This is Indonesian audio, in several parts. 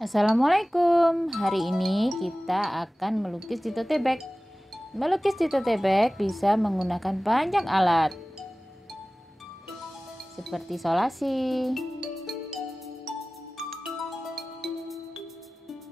Assalamualaikum. Hari ini kita akan melukis di tote bag Melukis di tote bag bisa menggunakan banyak alat Seperti solasi.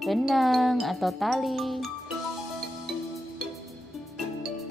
Benang atau tali.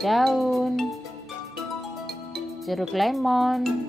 Daun. Jeruk lemon.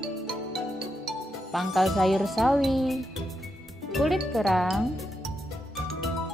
Pangkal sayur sawi. Kulit kerang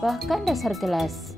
bahkan dasar gelas.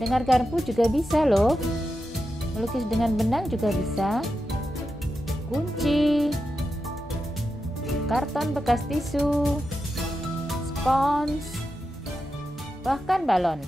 Dengan garpu juga bisa loh. Melukis dengan benang juga bisa. Kunci, karton bekas tisu, spons, bahkan balon.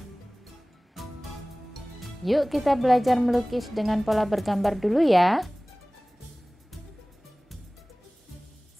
Yuk kita belajar melukis dengan pola bergambar dulu ya.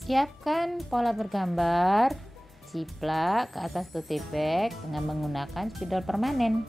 Siapkan pola bergambar Ciplak ke atas tote bag dengan menggunakan spidol permanen.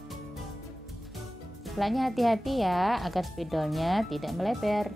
Ciplaknya hati-hati ya agar spidolnya tidak melebar.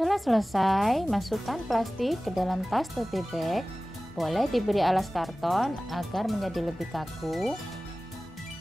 Setelah selesai, masukkan plastik ke dalam tas tote bag. Boleh diberi alas karton agar menjadi lebih kaku.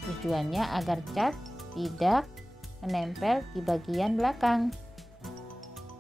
Tujuannya agar cat tidak menempel di bagian belakang.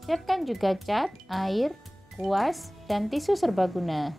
Siapkan juga cat, air, kuas, dan tisu serbaguna.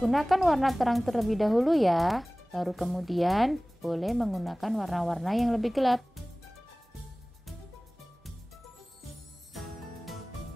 Gunakan warna terang terlebih dahulu ya, baru kemudian boleh menggunakan warna-warna yang lebih gelap.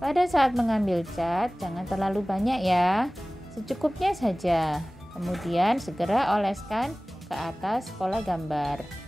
Pada saat mengambil cat, jangan terlalu banyak ya, secukupnya saja. Kemudian segera oleskan ke atas pola gambar.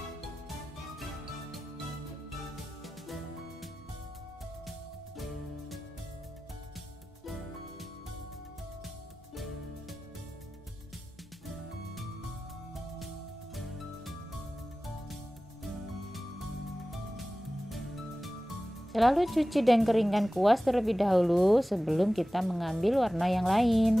Selalu cuci dan keringkan kuas terlebih dahulu sebelum kita mengambil warna yang lain.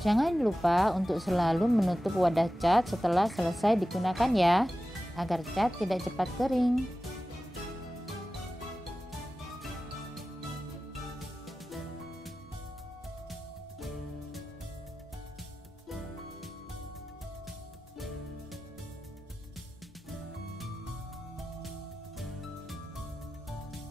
Jangan lupa untuk selalu menutup wadah cat setelah selesai digunakan ya, agar cat tidak cepat kering.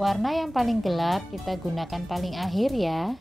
Warna yang paling gelap kita gunakan paling akhir ya.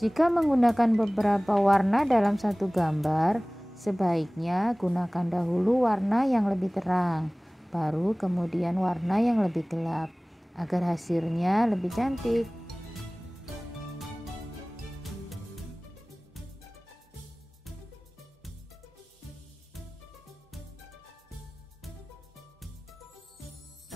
Jika menggunakan beberapa warna dalam satu gambar, sebaiknya gunakan dahulu warna yang lebih terang, baru kemudian warna yang lebih gelap, agar hasilnya lebih cantik.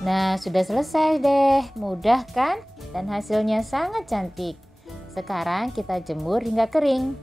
Nah, sudah selesai deh. Mudah kan? Dan hasilnya sangat cantik. Sekarang kita jemur hingga kering.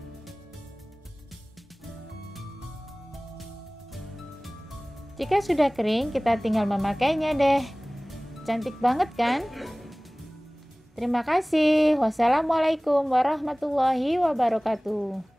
Jika sudah kering, kita tinggal memakainya deh. Cantik banget kan? Terima kasih. Wassalamualaikum warahmatullahi wabarakatuh.